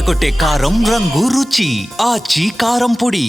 అదరగొట్టే కారం రంగు రుచి ఆచి కారం పొడి.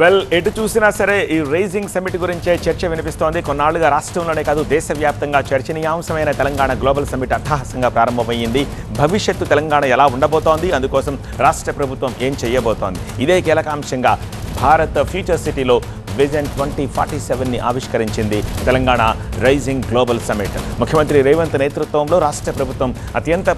వెల్ ఎటు చూసినా సరే ఈ రైజింగ్ సమిట్ గురించే చర్చ వినిపిస్తోంది. కొన్నాళ్ళుగా రాష్ట్రంలోనే కాదు దేశవ్యాప్తంగా చర్చనీయాంశమైన తెలంగాణ గ్లోబల్ సమిట్ అట్టహాసంగా ప్రారంభమైంది. భవిష్యత్తు తెలంగాణ ఎలా ఉండబోతోంది? అందుకోసం రాష్ట్ర ప్రభుత్వం ఏం చేయబోతోంది? ఇదే కీలకాంశంగా భారత్ ఫ్యూచర్ సిటీలో విజన్ ట్వంటీ ఫార్టీ సెవెన్ని ఆవిష్కరించింది తెలంగాణ రైజింగ్ గ్లోబల్ సమిట్ ముఖ్యమంత్రి రేవంత్ నేతృత్వంలో రాష్ట్ర ప్రభుత్వం అత్యంత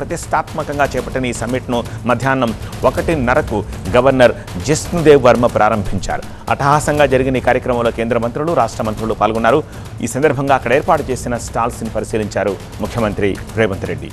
ప్రతిష్టాత్మకంగా చేపట్టిన ఈ సమ్మిట్ను మధ్యాహ్నం ఒకటిన్నరకు గవర్నర్ జిష్ణుదేవ్ వర్మ ప్రారంభించారు. అట్టహాసంగా జరిగిన ఈ కార్యక్రమంలో కేంద్ర మంత్రులు రాష్ట్ర మంత్రులు పాల్గొన్నారు. ఈ సందర్భంగా అక్కడ ఏర్పాటు చేసిన స్టాల్స్ని పరిశీలించారు ముఖ్యమంత్రి రేవంత్ రెడ్డి.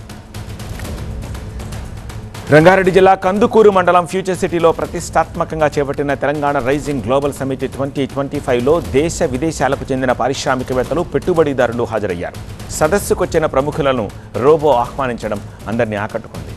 రంగారెడ్డి జిల్లా కందుకూరు మండలం ఫ్యూచర్ సిటీలో ప్రతిష్టాత్మకంగా చేపట్టిన Telangana rising global summit twenty twenty ఫైవ్లో దేశ విదేశాలకు చెందిన పారిశ్రామికవేత్తలు పెట్టుబడిదారులు హాజరయ్యారు. సదస్సుకొచ్చిన ప్రముఖులను రోబో ఆహ్వానించడం అందరినీ ఆకట్టుకుంది.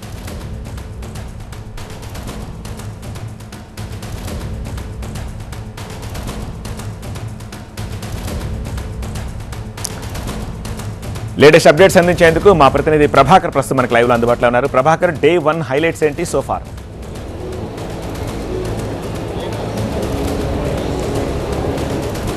లేటెస్ట్ అప్డేట్స్ అందించేందుకు మా ప్రతినిధి ప్రభాకర్ ప్రస్తుతం మనకు లైవ్లో అందుబాటులో ఉన్నారు. ప్రభాకర్ డే వన్ హైలైట్స్ ఏంటి సోఫార్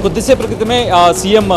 కొద్దిసేపు క్రితమే సీఎం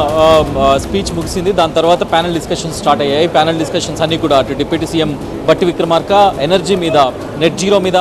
స్పీచ్ ముగిసింది. దాని తర్వాత ప్యానల్ డిస్కషన్స్ స్టార్ట్ అయ్యాయి. ప్యానల్ డిస్కషన్స్ అన్ని కూడా అటు deputy CM Bhatti Vikramarka energy మీద నెట్ జీరో మీద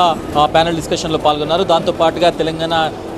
ప్యానల్ డిస్కషన్లో పాల్గొన్నారు. దాంతో పాటుగా తెలంగాణ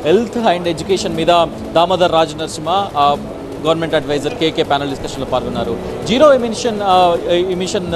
హెల్త్ అండ్ ఎడ్యుకేషన్ మీద Damodar Raju Narasimha government adviser K K panel డిస్కషన్లో పాల్గొన్నారు. జీరో ఎమిషన్ ఎమిషన్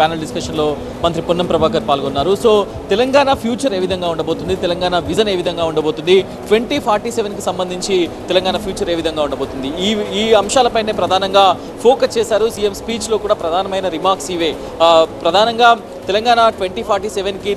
ప్యానల్ డిస్కషన్లో మంత్రి పొన్నం ప్రభాకర్ పాల్గొన్నారు. సో తెలంగాణ ఫ్యూచర్ ఏ విధంగా ఉండబోతుంది? తెలంగాణ విజన్ ఏ విధంగా ఉండబోతుంది? ట్వంటీ ఫార్టీ సెవెన్కి సంబంధించి తెలంగాణ ఫ్యూచర్ ఏ విధంగా ఉండబోతుంది? ఈ ఈ అంశాలపైనే ప్రధానంగా ఫోకస్ చేశారు సీఎం స్పీచ్లో కూడా ప్రధానమైన రిమార్క్స్ ఇవే. Uh, ప్రధానంగా తెలంగాణ ట్వంటీ ఫార్టీ సెవెన్కి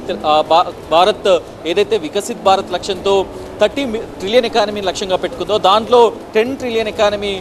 భారత్ ఏదైతే వికసిత్ భారత్ లక్ష్యంతో థర్టీ ట్రిలియన్ ఎకానమీ లక్ష్యంగా పెట్టుకుందో దాంట్లో ten trillion economy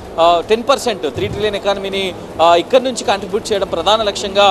ten percent three trillion ఎకానమీని ఇక్కడి నుంచి కాంట్రిబ్యూట్ చేయడం ప్రధాన లక్ష్యంగా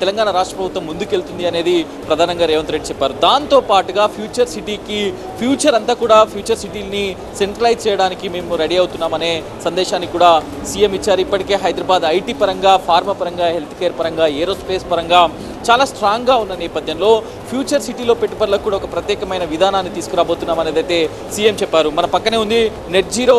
తెలంగాణ రాష్ట్ర ప్రభుత్వం ముందుకెళ్తుంది అనేది ప్రధానంగా రేవంత్ రెడ్డి చెప్పారు. దాంతో పాటుగా ఫ్యూచర్ సిటీకి ఫ్యూచర్ అంతా కూడా ఫ్యూచర్ సిటీని సెంట్రలైజ్ చేయడానికి మేము రెడీ అవుతున్నామనే సందేశాన్ని కూడా సీఎం ఇచ్చారు. ఇప్పటికే హైదరాబాద్ ఐటీ పరంగా ఫార్మా పరంగా హెల్త్ కేర్ పరంగా ఏరోస్పేస్ పరంగా చాలా స్ట్రాంగ్గా ఉన్న నేపథ్యంలో ఫ్యూచర్ సిటీలో పెట్టుబడులకు కూడా ఒక ప్రత్యేకమైన విధానాన్ని తీసుకురాబోతున్నాం అనేది అయితే సీఎం చెప్పారు. మన పక్కనే ఉంది నెట్ జీరో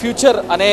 ఫ్యూచర్ అనే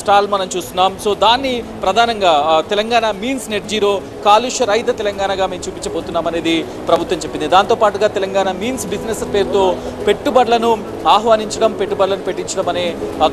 స్టాల్ మనం చూస్తున్నాం. సో దాన్ని ప్రధానంగా తెలంగాణ మీన్స్ నెట్ జీరో కాలుష్య రహిత తెలంగాణగా మేము చూపించబోతున్నాం అనేది ప్రభుత్వం చెప్పింది. దాంతో పాటుగా తెలంగాణ మీన్స్ బిజినెస్ పేరుతో పెట్టుబడులను ఆహ్వానించడం పెట్టుబడులను పెట్టించడం అనే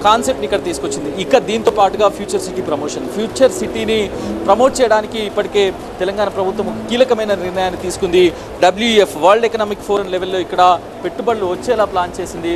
కాన్సెప్ట్ని ఇక్కడ తీసుకొచ్చింది. ఇక దీంతో పాటుగా ఫ్యూచర్ సిటీ ప్రమోషన్. ఫ్యూచర్ సిటీని ప్రమోట్ చేయడానికి ఇప్పటికే తెలంగాణ ప్రభుత్వం ఒక కీలకమైన నిర్ణయాన్ని తీసుకుంది. డబ్ల్యూఎఫ్ వరల్డ్ ఎకనామిక్ ఫోరం లెవెల్లో ఇక్కడ పెట్టుబడులు వచ్చేలా ప్లాన్ చేసింది.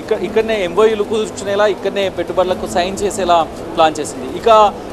ఇక్కడ ఇక్కడనే ఎంఓయూలు కూర్చునేలా ఇక్కడనే పెట్టుబడులకు సైన్ చేసేలా ప్లాన్ చేసింది. ఇక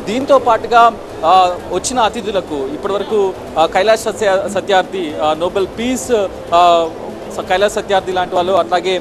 దీంతో పాటుగా వచ్చిన అతిథులకు ఇప్పటివరకు ఆ, కైలాష్ సత్య సత్యార్థి నోబెల్ పీస్ ఆ, కైలాస్ సత్యార్థి లాంటి వాళ్ళు అట్లాగే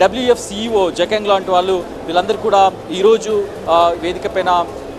డబ్ల్యూఎఫ్ సిఇఓ జకెంగ్ లాంటి వాళ్ళు వీళ్ళందరూ కూడా ఈరోజు వేదిక పైన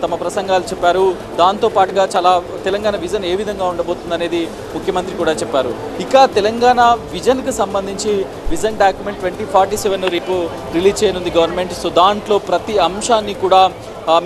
తమ ప్రసంగాలు చెప్పారు. దాంతో పాటుగా చాలా తెలంగాణ విజన్ ఏ విధంగా ఉండబోతుంది అనేది ముఖ్యమంత్రి కూడా చెప్పారు. ఇక తెలంగాణ విజన్కి సంబంధించి vision document twenty forty seven రేపు రిలీజ్ చేయనుంది గవర్నమెంట్. సో దాంట్లో ప్రతి అంశాన్ని కూడా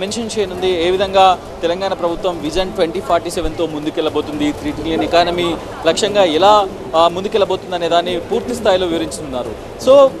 మెన్షన్ చేయనుంది. ఏ విధంగా తెలంగాణ ప్రభుత్వం విజన్ ట్వంటీ ఫార్టీ సెవెన్తో ముందుకెళ్ళబోతుంది. త్రీ ట్రిలియన్ ఎకానమీ లక్ష్యంగా ఎలా ఆ, ముందుకెళ్ళబోతుంది అనే దాన్ని పూర్తి స్థాయిలో వివరించుతున్నారు. సో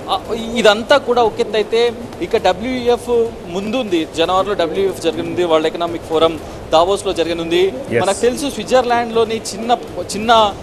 ఇదంతా కూడా ఒక అయితే ఇక డబ్ల్యూఎఫ్ ముందుంది. జనవరిలో డబ్ల్యూఎఫ్ జరగనుంది వరల్డ్ ఎకనామిక్ ఫోరం దావోస్లో జరగనుంది. మనకు తెలుసు స్విట్జర్లాండ్లోని చిన్న చిన్న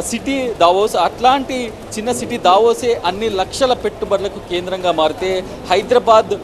సిటీ దావోస్. అట్లాంటి చిన్న సిటీ దావోసే అన్ని లక్షల పెట్టుబడులకు కేంద్రంగా మారితే హైదరాబాద్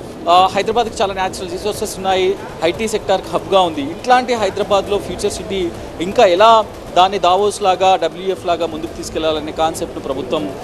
హైదరాబాద్కి చాలా న్యాచురల్ రిసోర్సెస్ ఉన్నాయి. ఐటీ సెక్టార్కి హబ్గా ఉంది. ఇట్లాంటి హైదరాబాద్లో ఫ్యూచర్ సిటీ ఇంకా ఎలా దాన్ని దావోస్ లాగా డబ్ల్యూఎఫ్ లాగా ముందుకు తీసుకెళ్ళాలనే కాన్సెప్ట్ను ప్రభుత్వం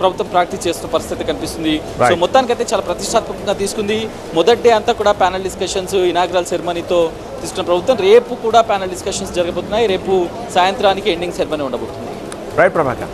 ప్రభుత్వం ప్రాక్టీస్ చేస్తున్న పరిస్థితి కనిపిస్తుంది. సో. మొత్తానికైతే చాలా ప్రతిష్టాత్మకంగా తీసుకుంది. మొదటి డే అంతా కూడా ప్యానల్ డిస్కషన్స్ ఇనాగ్రల్ సెరమనీతో తీసుకున్న ప్రభుత్వం. రేపు కూడా ప్యానల్ డిస్కషన్స్ జరగబోతున్నాయి. రేపు సాయంత్రానికి ఎండింగ్ సెరమనీ ఉండబోతుంది. రైట్ ప్రభాకర్